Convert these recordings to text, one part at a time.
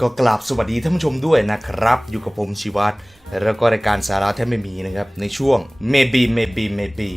ก็กราบสวัสดีท่านผู้ชมด้วยนะครับ อยู่กับผมชิวัตรแล้วก็รายการสาระแทบไม่มีนะครับ ในช่วง maybe maybe maybe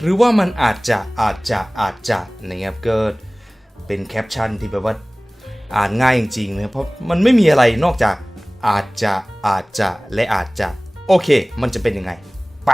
หรือว่ามันอาจจะอาจจะอาจจะนะครับก็เป็นแคปชั่นที่แบบว่าอ่านง่ายจริงๆนะเพราะมันไม่มีอะไรนอกจากอาจจะอาจจะและอาจจะ โอเค มันจะเป็นยังไง ไป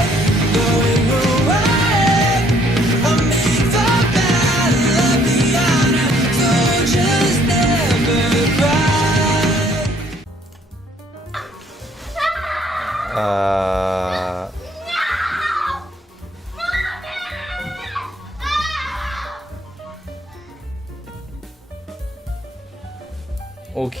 โอเค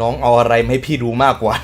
น้องเอาอะไรมาให้พี่ดูมากกว่า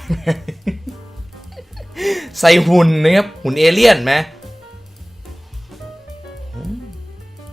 ใส่หุ่นนะครับ หุ่นเอเลี่ยนไหม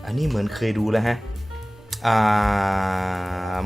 อันนี้เหมือนเคยดูแล้วฮะ อ่า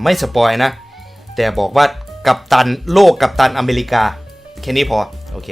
ไม่สปอยนะ แต่บอกว่ากัปตันโลกกัปตันอเมริกา แค่นี้พอ โอเค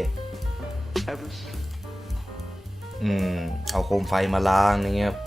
อืม เอาโคมไฟมาล้างนะครับ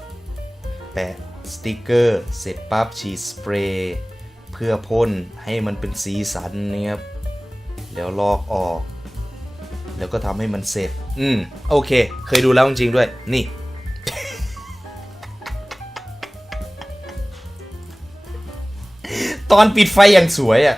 แปะสติกเกอร์ เสร็จปั๊บฉีดสเปรย์ เพื่อพ่นให้มันเป็นสีสันนะครับแล้วลอกออก แล้วก็ทำให้มันเสร็จ อืมโอเค เคยดูแล้วจริงๆด้วย นี่ ตอนปิดไฟอย่างสวยอะ่ะ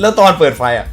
แล้วตอนเปิดไฟอะ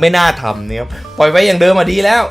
ไม่น่าทำเนี่ยครับปล่อยไว้อย่างเดิมมาดีแล้ว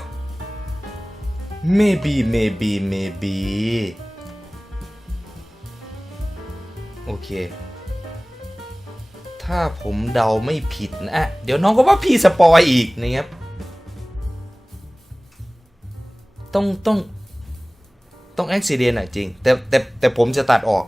maybe maybe maybe โอเค ถ้าผมเดาไม่ผิดนะ เดี๋ยวน้องก็ว่าพี่สปอยอีกนะครับ ต้องต้องต้องอุบิเหตุหน่อยจริง แต่แต่แต่ผมจะตัดออก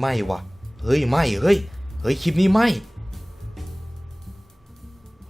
ไม่วะเฮ้ย ไม่ เฮ้ย เฮ้ย คลิปนี้ไม่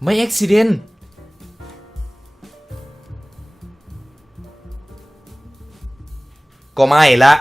ไม่อุบิเหตุ ก็ไม่ละ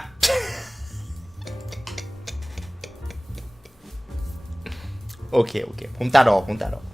โอเค โอเค ผมตัดออกผมตัดออก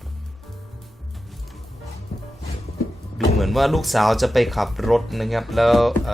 ดูเหมือนว่าลูกสาวจะไปขับรถนะครับ แล้วเอ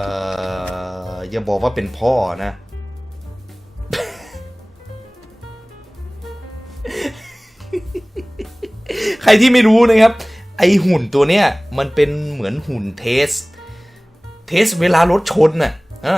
ออย่าบอกว่าเป็นพ่อนะ ใครที่ไม่รู้นะครับ ไอหุ่นตัวเนี้ย มันเป็นเหมือนหุ่นเทส เทสเวลารถชนน่ะ อ่า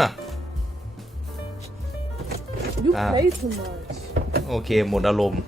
You Ah. play too much. โอเค หมดอารมณ์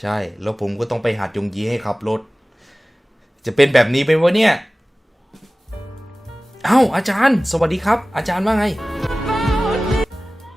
ใช่ แล้วผมก็ต้องไปหัดยงยีให้ขับรถ จะเป็นแบบนี้ไปวะเนี่ย เอ้า อาจารย์ สวัสดีครับ อาจารย์ว่าไง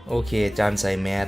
โอเค อาจารย์ใส่แมส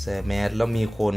ใส่แมสแล้วมีคน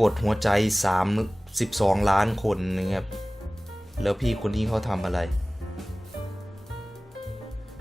กดหัวใจ 3 12 ล้านคนนะครับ แล้วพี่คนนี้เขาทำอะไร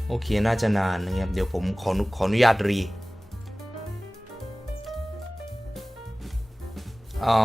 โอเคน่าจะนานนะครับเดี๋ยวผมขออนุขออนุญาตรีอ๋อ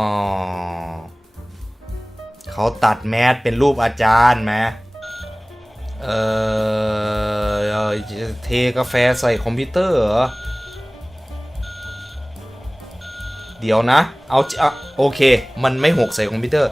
เขาตัดแมสเป็นรูปอาจารย์ไหมเออเอ่อเทกาแฟใส่คอมพิวเตอร์เหรอ เดี๋ยวนะ เอาโอเค มันไม่หกใส่คอมพิวเตอร์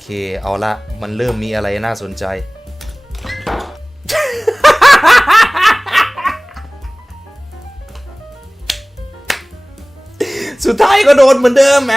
เค เอาละ มันเริ่มมีอะไรน่าสนใจ สุดท้ายก็โดนเหมือนเดิมไหม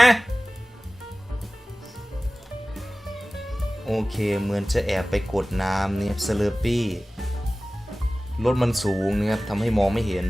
โอเคเหมือนจะแอบไปกดน้ำเนี่ยสเลอร์ปี้รถมันสูงนะครับทำให้มองไม่เห็น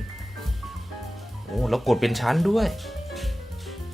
โอ้ แล้วกดเป็นชั้นด้วย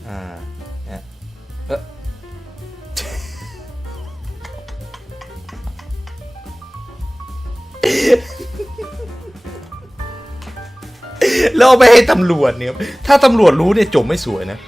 อ่า แล้วเอาไปให้ตำรวจเนี่ย ถ้าตำรวจรู้เนี่ยจบไม่สวยนะ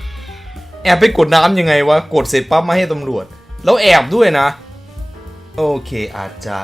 แอบไปกดน้ำยังไงวะ กดเสร็จปั๊บมาให้ตำรวจ แล้วแอบด้วยนะ โอเคอาจจะ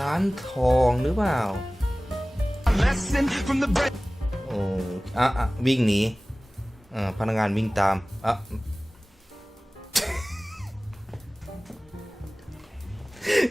ร้านทองหรือเปล่า โอ้อะอะวิ่งหนีอ่าพนักงานวิ่งตามอะ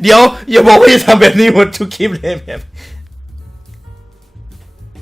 เดี๋ยวอย่าบอกว่าจะทำแบบนี้หมดทุกคลิปเลยแบบ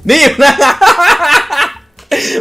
นี่พนักงาน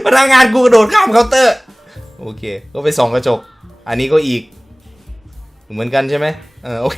พนักงานกูกระโดดข้ามเคาน์เตอร์ โอเค ก็ไปส่องกระจก อันนี้ก็อีก เหมือนกันใช่ไหมเออโอเค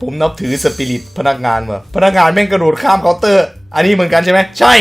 ผมนับถือสปิริตพนักงานว่ะพนักงานแม่งกระโดดข้ามเคาน์เตอร์ อันนี้เหมือนกันใช่ไหมใช่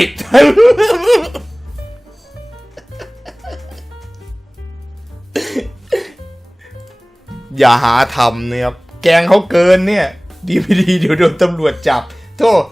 อย่าหาทำนี่ยครับ แกงเขาเกินเนี่ย ดีไม่ดีเดี๋ยวโดนตำรวจจับ โทษ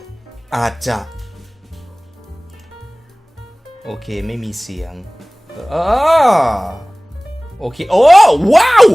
อาจจะ โอเคไม่มีเสียงออโอเค โอ้ ว้าว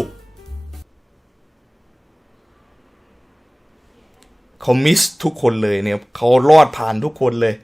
เขามิสทุกคนเลยเนี่ยเขารอดผ่านทุกคนเลย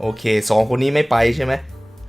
โอเคสองคนนี้ไม่ไปใช่ไหม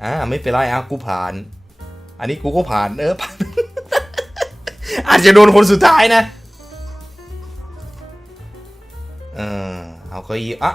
อ่าไม่เป็นไรอะกูผ่าน อันนี้กูก็ผ่านเออผ่าน อาจจะโดนคนสุดท้ายนะ เออเอาเก็อีอะ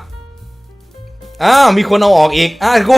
อ้าวมีคนเอาออกอีกอะกู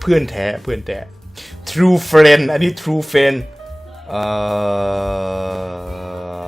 เพื่อนแท้เพื่อนแท้ true friend อันนี้ true friend เอ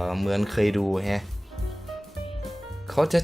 อเหมือนเคยดูแฮะเขาจะ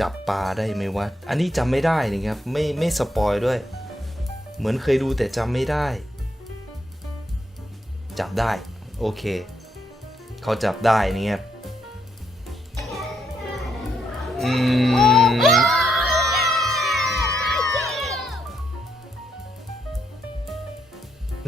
จับปลาได้ไหมวะ อันนี้จำไม่ได้นี่ครับ ไม่ไม่สปอยด้วย เหมือนเคยดูแต่จำไม่ได้ จับได้ โอเค เขาจับได้นี่ครับอืม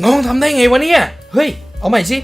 น้องทำได้ไงวะเนี่ย เฮ้ย เอาใหม่สิ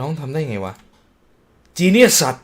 น้องทำได้ไงวะ จีเนียสัตว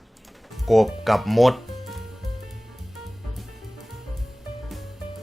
กบกับมด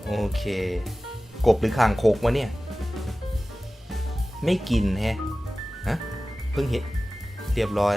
โอเค กบหรือคางคกวะเนี่ย ไม่กินแฮะฮะเพิ่งเห็นเรียบร้อย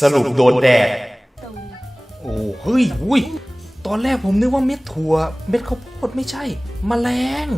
สรุปโดนแดดโอ้เฮ้ยอุ้ยตอนแรกผมนึกว่าเม็ดถั่ว เม็ดข้าวโพดไม่ใช่มแมลง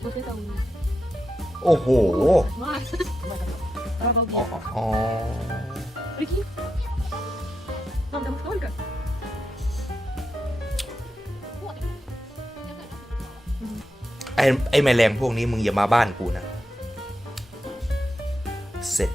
ไม่ใช่ตรงโอ้โห มากอ๋ออ๋อ Ricky Mam tam szkolkę. ไอ้ไอ้แมลงพวกนี้มึงอย่ามาบ้านกูนะ เสร็จ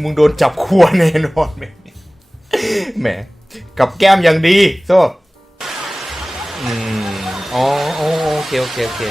มึงโดนจับขั้วแน่นอนแหมแหม กับแก้มอย่างดี โซ่ อืม อ๋อโอเค โอเค โอเค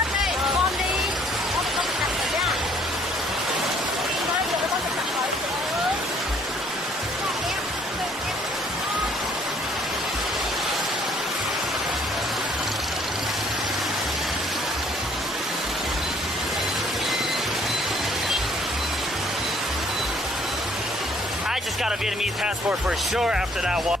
got a Vietnamese passport for sure after that one.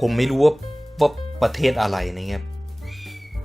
ผมไม่รู้ว่าว่าประเทศอะไรนะครับ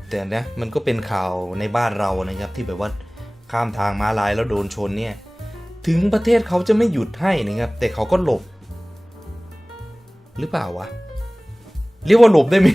แต่นะมันก็เป็นข่าวในบ้านเรานะครับที่แบบว่าข้ามทางม้าลายแล้วโดนชนเนี่ย ถึงประเทศเขาจะไม่หยุดให้นะครับ แต่เขาก็หลบ หรือเปล่าวะ เรียกว่าหลบได้ไหม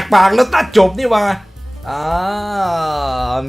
กปากแล้วตัดจบนี่วะอ่า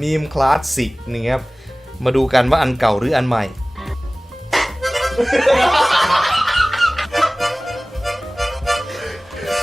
มีมคลาสสิกนี่ครับ มาดูกันว่าอันเก่าหรืออันใหม่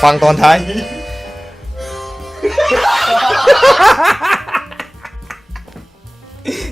ฟังตอนท้าย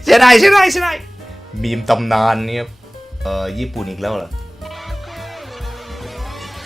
ใช่ได้ใช่ได้ใช่ได้มีมตำนานเนี่ยครับเอ่อญี่ปุ่นอีกแล้วเหรอ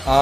อ่า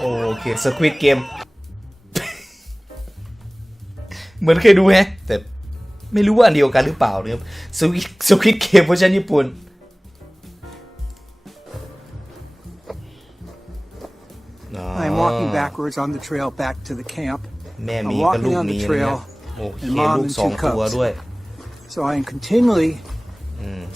โอเคสควิดเกมเหมือนเคยดูแฮะ แต่ไม่รู้ว่าอันเดียวกันหรือเปล่านะครับสควิดสควิดเกมเวอร์ชันญี่ปุ่นอ๋อ I'm walking backwards on the trail back to the camp, แม่มีกับลูกมีนะครับโอเค and mom ลูก and สอง two ตัว cubs. ด้วย so I am continually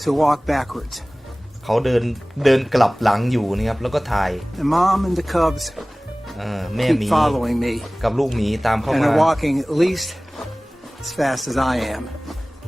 to walk backwards. เขาเดินเดินกลับหลังอยู่นะครับแล้วก็ถ่าย The mom and the cubs เอ่อแม่ห keep มี following me, กับลูกหมีตามเข้า and มา are walking at least as fast as I am.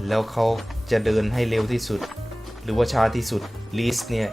แล้วเขาจะเดินให้เร็วที่สุด หรือว่าช้าที่สุดลีสเนี่ย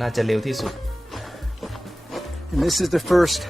น่าจะเร็วที่สุด And this is the first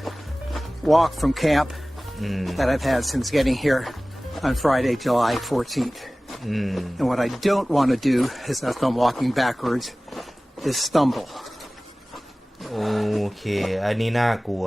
walk from camp that I've had since getting here on Friday, July 14th. And what I don't want to do is, as I'm walking backwards, is stumble. โอเค อันนี้น่ากลัว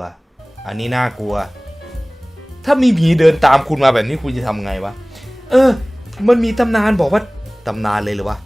อันนี้น่ากลัว ถ้ามีผีเดินตามคุณมาแบบนี้คุณจะทำไงวะ เออ มันมีตำนานบอกว่าตำนานเลยหรือวะ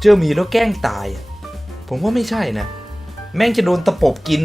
เจอหมีแล้วแกล้งตาย ผมว่าไม่ใช่นะ แม่งจะโดนตะปบกิน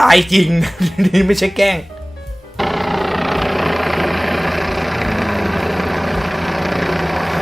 ตายจริง นี่ไม่ใช่แกล้ง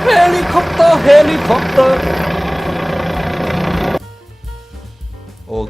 เฮลิคอปเตอร์ เฮลิคอปเตอร์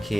เค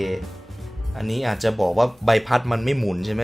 อันนี้อาจจะบอกว่าใบพัดมันไม่หมุนใช่ไหม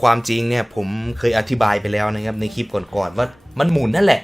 ความจริงเนี่ยผมเคยอธิบายไปแล้วนะครับในคลิปก่อนๆว่ามันหมุนนั่นแหละ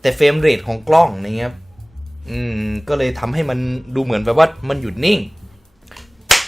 แต่เฟรมเรทของกล้องนะครับ อืม ก็เลยทำให้มันดูเหมือนแบบว่ามันหยุดนิ่ง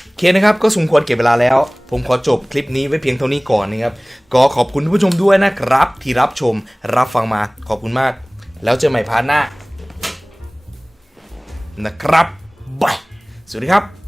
โอเคนะครับก็สมควรเก็บเวลาแล้ว ผมขอจบคลิปนี้ไว้เพียงเท่านี้ก่อนนะครับ ก็ขอบคุณทุกผู้ชมด้วยนะครับ ที่รับชมรับฟังมาขอบคุณมาก แล้วเจอใหม่พาร์ทหน้า นะครับบายสวัสดีครับ